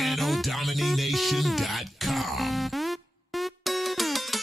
NODominination.com.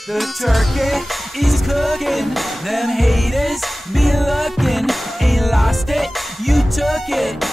The turkey is cooking. Them haters be looking. Ain't lost it, you took it.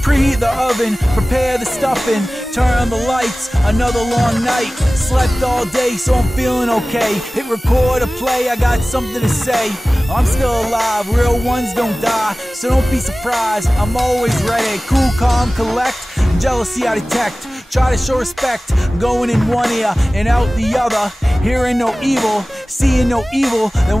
Preheat the oven, prepare the stuffing, turn on the lights, another long night. Slept all day, so I'm feeling okay. Hit record or play, I got something to say. I'm still alive, real ones don't die, so don't be surprised. I'm always ready, cool, calm, collect. Jealousy I detect, try to show respect. Going in one ear and out the other. Hearing no evil, seeing no evil. Then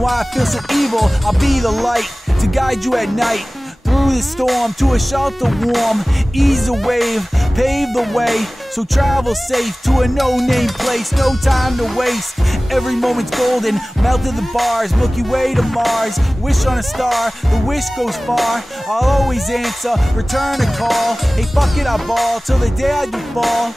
why I feel so evil? I'll be the light to guide you at night through the storm to a shelter warm. Ease the wave, pave the way. So travel safe to a no-name place. No time to waste. Every moment's golden. Melted the bars, Milky Way to Mars. Wish on a star, the wish goes far. I'll always answer, return a call. Hey, fuck it, I ball till the day I do fall.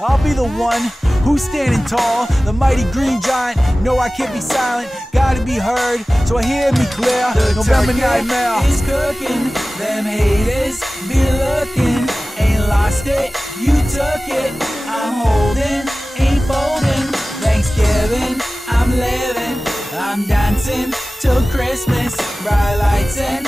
I'll be the one who's standing tall. The mighty green giant. No, I can't be silent. Gotta be heard, so I hear me clear. The November nightmare. is cooking. Them haters be looking. Ain't lost it, you took it. I'm holding, ain't folding. Thanksgiving, I'm living. I'm dancing till Christmas. Bright lights and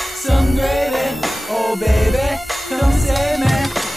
some gravy. Oh baby.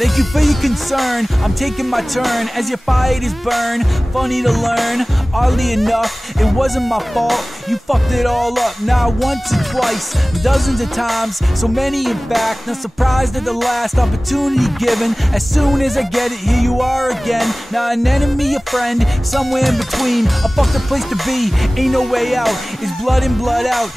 Thank you for your concern. I'm taking my turn as your fires burn. Funny to learn. Oddly enough, it wasn't my fault. You fucked it all up. Not once or twice, dozens of times. So many, in fact. Not surprised at the last opportunity given. As soon as I get it, here you are again. Now an enemy, a friend, somewhere in between. A fucked up place to be. Ain't no way out. It's blood in, blood out.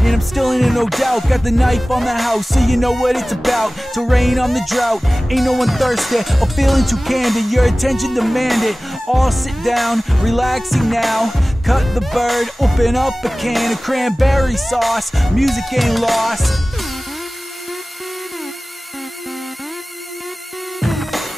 And I'm still in it, no doubt. Got the knife on the house, so you know what it's about. To rain on the drought. Ain't no one thirsty or feeling too candid. Your attention demanded. All sit down, relaxing now. Cut the bird, open up a can of cranberry sauce. Music ain't lost.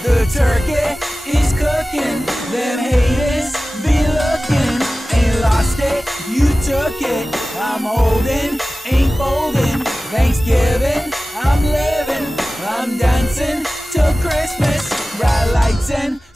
The turkey is cooking. Them haters be looking. Ain't lost it, you took it. I'm holding, ain't folding. Thanksgiving,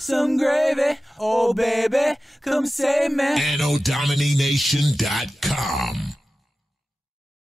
some gravy. Oh baby, come save me. NODominination.com.